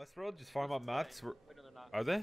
Westworld, just farm up mats. We're- they're they?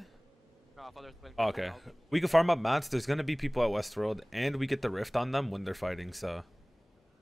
No, I thought they were playing. Oh, okay. We can farm up mats. There's gonna be people at Westworld, and we get the rift on them when they're fighting. So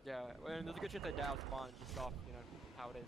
Yeah, and there's a good chance that Dow spawn just off, you know, how it is.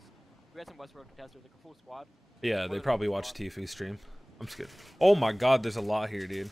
We had some Westworld contesters, like a full squad. yeah, More they probably one watch squad. Tfue stream. I'm scared. Oh my god, there's a lot here, dude.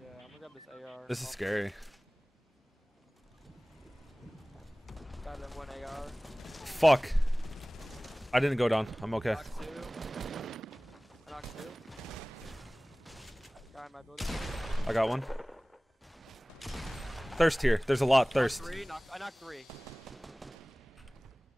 Yeah, I'm gonna grab this AR. This is scary. Grab that one AR. Fuck. I didn't go down. I'm okay. Knock two. I knocked two. Guy in my building. I got one. Thirst here. There's a lot. Thirst. Three. Knocked, I knocked three.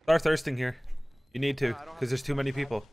Start thirsting here. You need to, I don't have because there's too many people.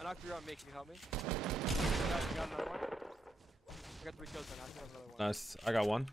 I knocked three on me. Can you help me? I got, another one. I got three kills right now. I have another one. Nice. I got one.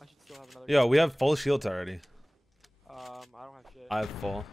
I should still have another. Yo, we have full shields already. Um, I don't have shit. I have full.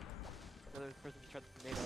Another person tried to us.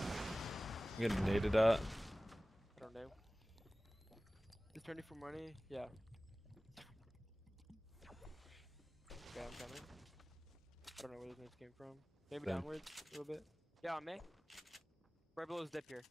I'm getting naded at. I don't know. Is turning for money? Yeah. Okay, I'm coming. I don't know where those names came from. Maybe downwards a little bit. Yeah, on me. Right below his dip here.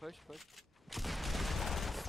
Push, push.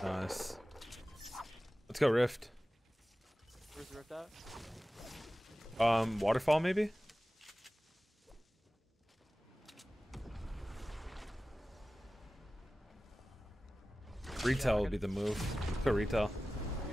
Nice. Let's go rift. Where's the rift at? Um, waterfall maybe? Retail will be the move. Go retail.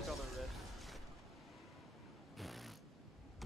All the rifts.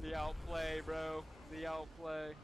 The outplay, bro. The outplay.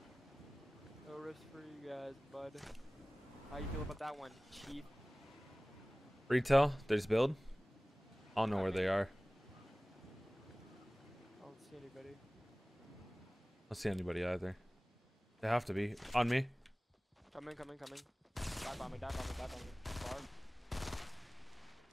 No rifts for you guys, bud. How you feel about that one, chief? Retail, there's build. I don't know where they are. I don't see anybody. I don't see anybody either. They have to be. On me. Coming, coming, coming. Dive on me, dive on me, dive on me. Bar.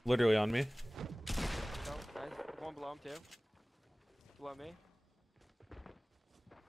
Literally on me. No, nice. One below him too. Below me.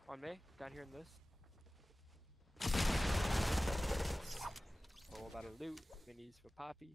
On me. Down here in this. Oh, about a loot. Minis for Poppy.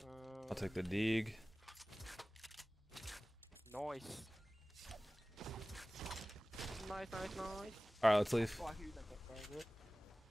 Um, I'll take the dig. Nice. Nice, nice, nice. Alright, let's leave. Oh, I hear that fire grip.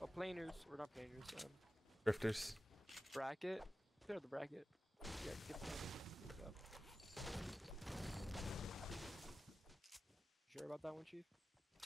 Oh, planers. Or not planers. Um, Rifters. bracket. Clear the bracket. Yeah, get that. Sure about that one, Chief?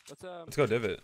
Let's um. Let's go divot.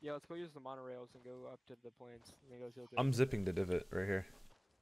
Yeah, let's go use the monorails and go up to the planes. Go to the. I'm zipping the divot right here.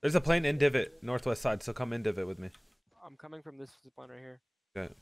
There's a plane in divot, northwest side, so come in divot with me. I'm coming from this plane right here. Okay.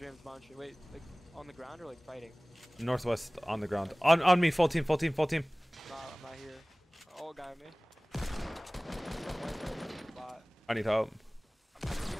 James Bond shit. Wait, like on the ground or like fighting? Northwest on the ground. On on me, full team, full team, full team. Nah, I'm not here. Oh, guy on me. I need help. I'm coming here.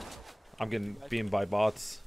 I'm getting beamed by bots.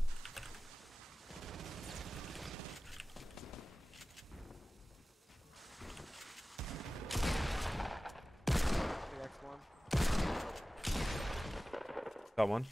Got one.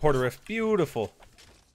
Porter rift, beautiful.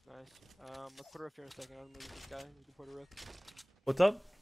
Nice. Um, let's put a rift here in a second. I'm gonna move this guy. We can put a rift. What's up?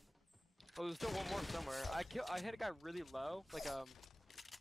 Oh, there's still one more somewhere. I kill. I hit a guy really low, like um,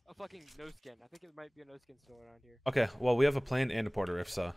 a fucking no skin. I think it might be a no skin still around here. Okay, well we have a plane and a porter rift, so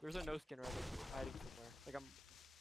There's a no skin right there, hiding somewhere. Like I'm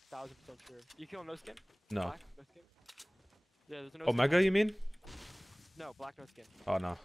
thousand percent sure. You kill a no skin? no. Black no skin? Yeah, there's a no skin. Omega, you mean? No, black no skin. Oh no.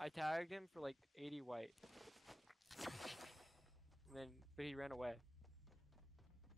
I tagged him for like 80 white. And then, but he ran away.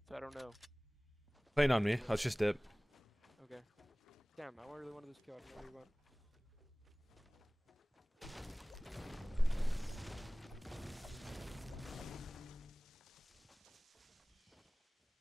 So I don't know. Plane on me. Let's just dip. Okay. Damn, I really wanted this kill. I don't know you want.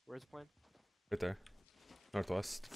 Where's the plane? Right there. Northwest.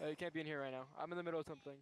Uh, you can't be in here right now. I'm in the middle of something.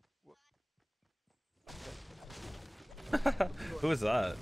Who is that?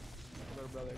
Little brother.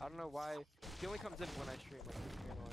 I don't know why. He only comes in when I stream. Like, stream on.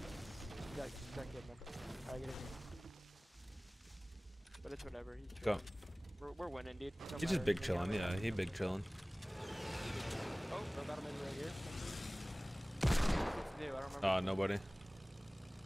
That, that kid, man. I get it. But it's whatever. He's Go. We're, we're winning, dude. No He's just big chilling. Yeah, he big chilling. Oh, no, got him maybe right here. What's new? I don't remember. Uh, nobody.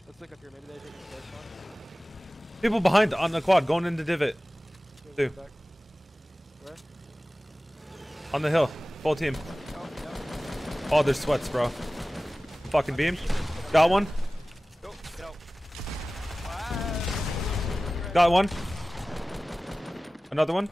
Let's look up here. Maybe they a first one. People behind on the quad going into divot. Two. Where? On the hill. Full team. Oh, no. Oh, there's sweats, bro. Fucking beam. Got one. Go, get out. Ah. Got one. Another one.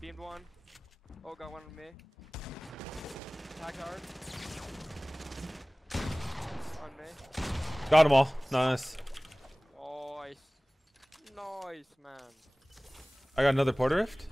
Beamed one. Oh, got one on me. Attack hard. On me. Got them all. Nice. Nice. Nice, man. I got another porter rift.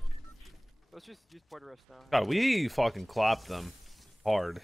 Let's just use Porter Rifts now. God, we fucking clapped them hard.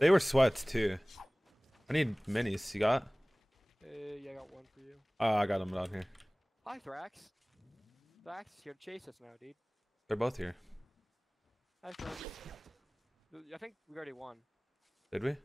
They were sweats too. I need minis. You got? Hey, yeah, I got one for you. Uh, I got them down here. Hi, Thrax. Is here to chase us now, dude. They're both here. I think we already won. Did we?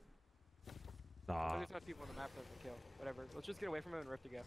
Nah. There's not people on the map that can kill. Whatever. Let's just get away from him and rift to go.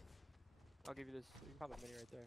I'll give you this. You can pop a mini right there.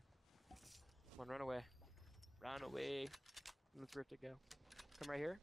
Come on, run away. Run away. Let's rift to go. Come right here.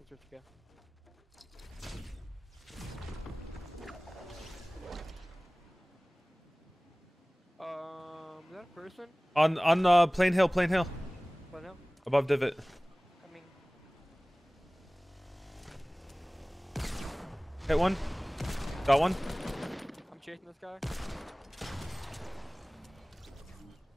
Let's rift to go. Um, is that a person? On on uh, plain hill, plain hill, What now? above divot. Coming. Hit one. Got one. I'm chasing this guy.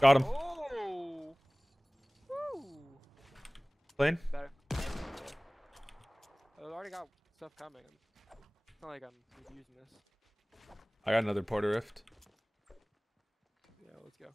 Got him. Oh! Woo! Plain. Better. yeah. I already got stuff coming. It's not like I'm using this. I got another porter rift. Yeah, let's go.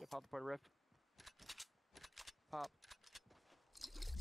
Yeah, pop the porta rip. Pop.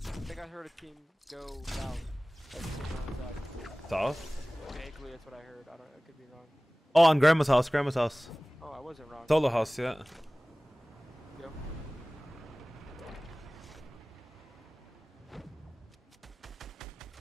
I think I heard a team go south. Like, sitting on the side. South. Vaguely, that's what I heard. I don't. I could be wrong. Oh, on grandma's house. Grandma's house. Oh, I wasn't wrong. Solo house. Yeah. Go.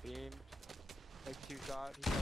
Beamed. Like two shot. He's out.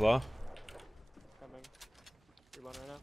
Low. Coming. Reload right now.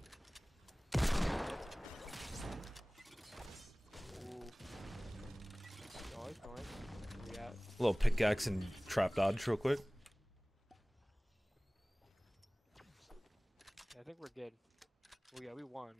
Ooh. Nice, nice. Where little pickaxe and trap dodge real quick. I think we're good. Oh yeah, we won.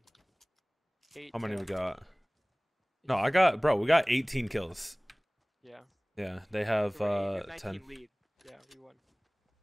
Eight. How many we got? No, I got bro. We got 18 kills. Yeah. Yeah, they have So we're eight- we uh 10. lead. Yeah, we won.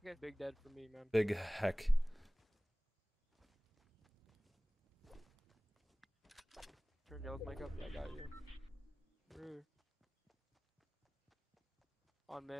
Okay, big dead for me, man. Big heck. Turn yellow's mic up. Yeah, I got you. On me.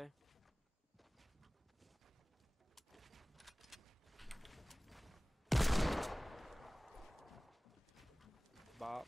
Bop.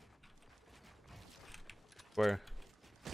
Where? Oh,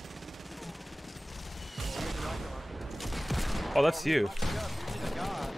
here's the rocket launcher. Oh, that's Oh, you. he's fucking up. He's a god.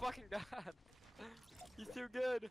Fucking god. He's too good.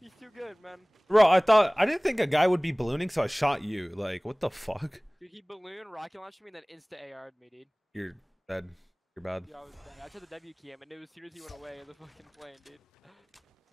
He's too good, man. Bro, I thought I didn't think a guy would be ballooning, so I shot you. Like, what the fuck? Dude, he balloon rocket launched me and then insta AR'd me, dude. You're dead. You're bad. Yeah, I was dead. I took the W key, and it was as soon as he went away the fucking plane, dude.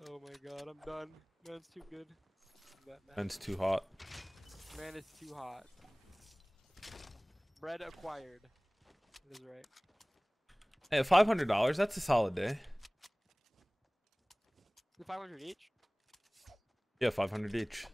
Oh my god, I'm done. Man's too good. Man. Man's too hot. Man is too hot. Bread acquired. That is right. Hey, five hundred dollars. That's a solid day. Is it 500 each? Yeah, five hundred each.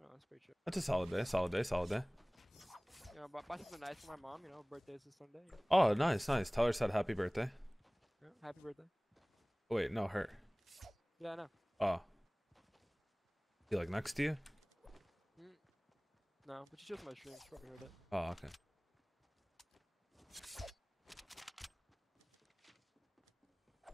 Oh, that's pretty. That's a solid day. Solid day. Solid day. You know, buy, something nice for my mom. You know, birthday's this Sunday. Oh, nice, nice. Tell her said happy birthday. Yeah, happy birthday. Oh, wait, no, her. Yeah, I know. Oh. You like next to you? Mm. No, but she just my stream. She probably heard it. Oh, okay.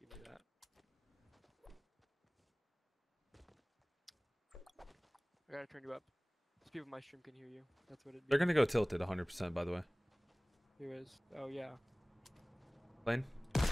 Give me that. I gotta turn you up. So people in my stream can hear you. That's what it They're gonna go tilted 100%, by the way. Here is. Oh yeah. Lane? Did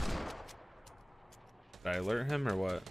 I alert him or what?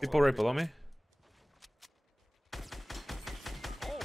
People right below me? Oh,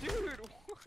dude, what?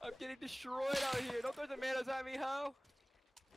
I'm getting destroyed out here. Don't throw tomatoes at me, ho.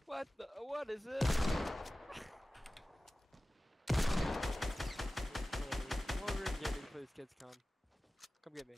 What the? What is this? Come over and get me, please, kids. Come. Come get me.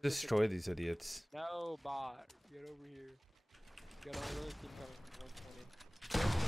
Destroy these idiots. No bot. Get over here. Got all the team coming. 120.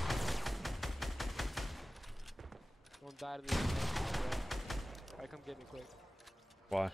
Don't die to this. Alright, come get me quick. Why?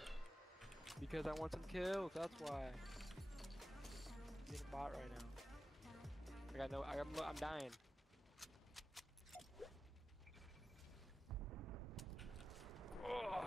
Because I want some kills. That's why. I'm getting bot right now. I got no. I, I'm. I'm dying. Ugh.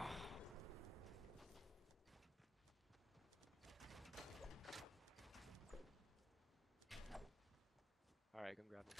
Alright, come grab me.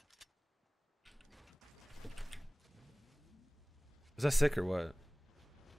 Was that sick or what?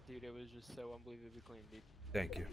Dude, it was just so unbelievably clean, dude. Thank you.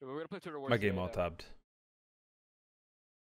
So we're gonna play Turtle Wars My game all tabbed.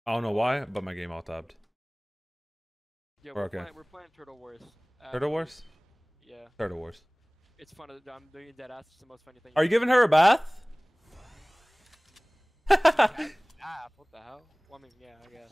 I don't know why, but my game all tabbed. Yeah, We're we're, okay. playing, we're playing Turtle Wars. Turtle Wars? Yeah, Turtle Wars. it's fun. I'm doing dead ass. It's the most funny thing. Are you giving her a bath? Ah, what the hell? Well, I mean, yeah, I guess.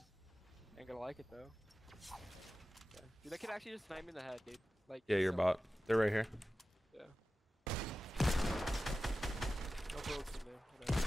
Ain't gonna like it though. Yeah. Dude, that could actually just snipe me in the head, dude. Like. yeah, you're so- about. They're right here. Yeah. No builds in there. Whatever.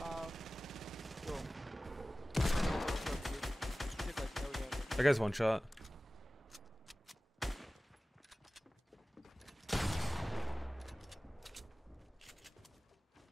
Uh, cool. Did, like, no damage. That guy's one shot.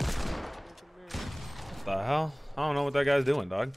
What the hell? I don't know what that guy's doing, dog.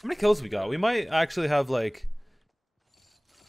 How many kills we got? We might actually have like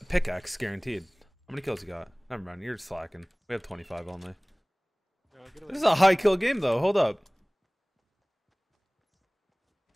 a pickaxe guaranteed. How many kills you got? Never mind, you're slacking. We have 25 only. This is a high kill game though. Hold up.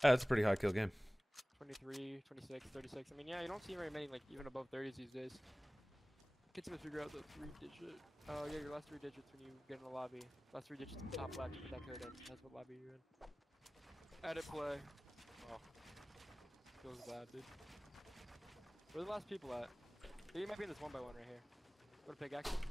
Yeah, that's a pretty high kill game. 23, 26, 36. I mean, yeah, you don't see very many, like, even above 30s these days. Kids to figure out the three digit. Oh, yeah, your last three digits when you get in the lobby. Last three digits in the top left, you put that code in. That's what lobby you're in. Edit play. Oh. Feels bad, dude. Where are the last people at? Yeah, you might be in this one by one right here. What a pig action.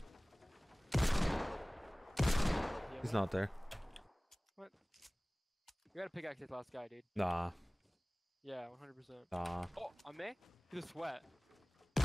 Yeah, He's not there. What? You gotta pickaxe this last guy, dude. Nah, Yeah, 100%. nah. Oh, on me? He's a sweat. Oh,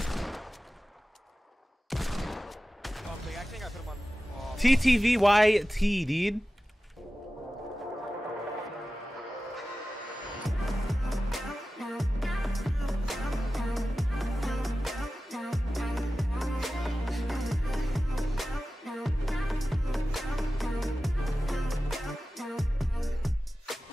I'm. I put him on. Oh, TTVYT, dude.